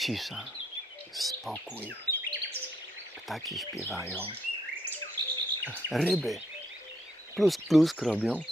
cisza, spokój. Ptaki śpiewają. Ryby plusk plusk robią.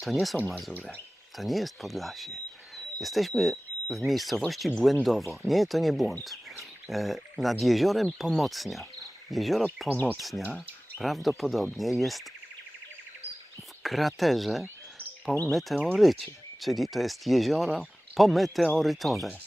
To nie są Mazury, to nie jest Podlasie. Jesteśmy w miejscowości Błędowo. Nie, to nie błąd. E, Nad jeziorem Pomocnia. Jezioro Pomocnia prawdopodobnie jest w kraterze po meteorycie, czyli to jest jezioro pometeorytowe.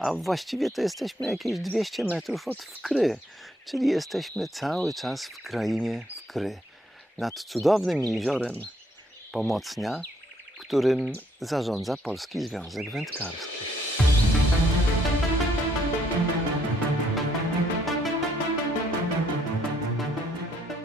A właściwie to jesteśmy jakieś 200 metrów od Wkry, czyli jesteśmy cały czas w krainie Wkry. Nad cudownym jeziorem Pomocnia, którym zarządza Polski Związek Wędkarski.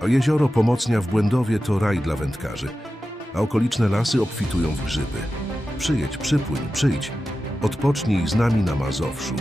Jezioro Pomocnia w Błędowie to raj dla wędkarzy, a okoliczne lasy obfitują w grzyby. Przyjedź, przypłyń, przyjdź. Odpocznij z nami na Mazowszu.